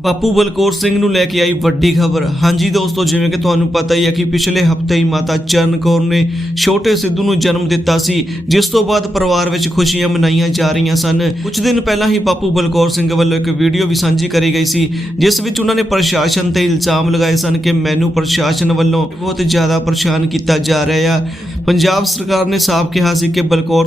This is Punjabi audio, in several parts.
ਬਾਪੂ ਬਲਕੌਰ ਸਿੰਘ ਨੂੰ ਲੈ ਕੇ ਆਈ ਵੱਡੀ ਖਬਰ। ਹਾਂਜੀ ਦੋਸਤੋ, ਜਿਵੇਂ ਕਿ ਤੁਹਾਨੂੰ ਪਤਾ ਹੀ ਹੈ ਕਿ ਪਿਛਲੇ ਹਫ਼ਤੇ ਹੀ ਮਾਤਾ ਚਰਨ ਕੌਰ ਨੇ ਛੋਟੇ ਸਿੱਧੂ ਨੂੰ ਜਨਮ ਦਿੱਤਾ ਸੀ, ਜਿਸ ਤੋਂ ਬਾਅਦ ਪਰਿਵਾਰ ਵਿੱਚ ਖੁਸ਼ੀਆਂ ਮਨਾਈਆਂ ਜਾ ਰਹੀਆਂ ਸਨ। ਕੁਝ ਦਿਨ ਪਹਿਲਾਂ ਹੀ ਬਾਪੂ ਬਲਕੌਰ ਸਿੰਘ ਵੱਲੋਂ ਇੱਕ ਵੀਡੀਓ ਵੀ ਸਾਂਝੀ ਕਰੀ ਗਈ ਸੀ, ਜਿਸ ਵਿੱਚ ਉਹਨਾਂ ਨੇ ਪ੍ਰਸ਼ਾਸਨ ਤੇ ਇਲਜ਼ਾਮ ਲਗਾਏ ਸਨ ਕਿ ਮੈਨੂੰ ਪ੍ਰਸ਼ਾਸਨ ਵੱਲੋਂ ਬਹੁਤ ਜ਼ਿਆਦਾ ਪਰੇਸ਼ਾਨ ਕੀਤਾ ਜਾ ਰਿਹਾ ਆ ਪੰਜਾਬ ਸਰਕਾਰ ਨੇ ਸਾਫ਼ ਕਿਹਾ ਸੀ ਕਿ ਬਲਕੌਰ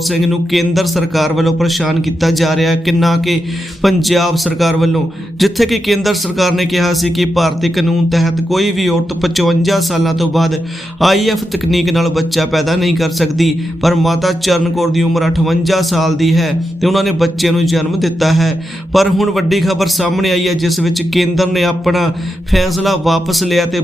ਸਿੰਘ ਨੂੰ ਕੇਂਦਰ ਸਰਕਾਰ ਵੱਲੋਂ ਪਰੇਸ਼ਾਨ ਕੀਤਾ ਜਾ ਰਿਹਾ ਹੈ, ਕਿ ਨਾ ਕਿ ਪੰਜਾਬ ਸਰਕਾਰ ਵੱਲੋਂ, ਜਿੱਥੇ ਕਿ ਕੇਂਦਰ ਸਰਕਾਰ ਨੇ ਕਿਹਾ ਸੀ ਕਿ ਭਾਰਤੀ ਕਾਨੂੰਨ ਤਹਿਤ ਕੋਈ ਵੀ ਔਰਤ 55 ਸਾਲਾਂ ਤੋਂ ਬਾਅਦ ਆਈਐਫ ਤਕਨੀਕ ਨਾਲ ਬੱਚਾ ਪੈਦਾ ਨਹੀਂ ਕਰ ਸਕਦੀ, ਪਰ ਮਾਤਾ ਚਰਨ ਕੌਰ ਦੀ ਉਮਰ 58 ਸਾਲ ਦੀ ਹੈ ਤੇ ਉਹਨਾਂ ਨੇ ਬੱਚੇ ਨੂੰ ਜਨਮ ਦਿੱਤਾ ਹੈ। ਪਰ ਹੁਣ ਵੱਡੀ ਖਬਰ ਸਾਹਮਣੇ ਆਈ ਹੈ, ਜਿਸ ਵਿੱਚ ਕੇਂਦਰ ਨੇ ਆਪਣਾ ਫੈਸਲਾ ਵਾਪਸ ਲਿਆ ਤੇ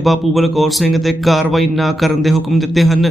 ਬਾਪੂ ਬਲਕੌਰ ਸਿੰਘ ਤੇ ਕਾਰਵਾਈ ਨਾ ਕਰਨ ਦੇ ਹੁਕਮ ਦਿੱਤੇ ਹਨ,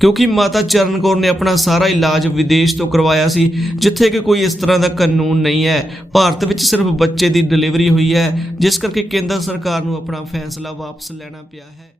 ਕਿਉਂਕਿ ਮਾਤਾ ਚਰਨ ਕੌਰ ਨੇ ਆਪਣਾ ਸਾਰਾ ਇਲਾਜ ਵਿਦੇਸ਼ ਤੋਂ ਕਰਵਾਇਆ ਸੀ, ਜਿੱਥੇ ਕਿ ਕੋਈ ਇਸ ਤਰ੍ਹਾਂ ਦਾ ਕਾਨੂੰਨ ਨਹੀਂ ਹੈ। ਭਾਰਤ ਵਿੱਚ ਸਿਰਫ ਬੱਚੇ ਦੀ ਡਿਲੀਵਰੀ ਹੋਈ ਹੈ ਜਿਸ ਕਰਕੇ ਕੇਂਦਰ ਸਰਕਾਰ ਨੂੰ ਆਪਣਾ ਫੈਸਲਾ ਵਾਪਸ ਲੈਣਾ ਪਿਆ ਹੈ।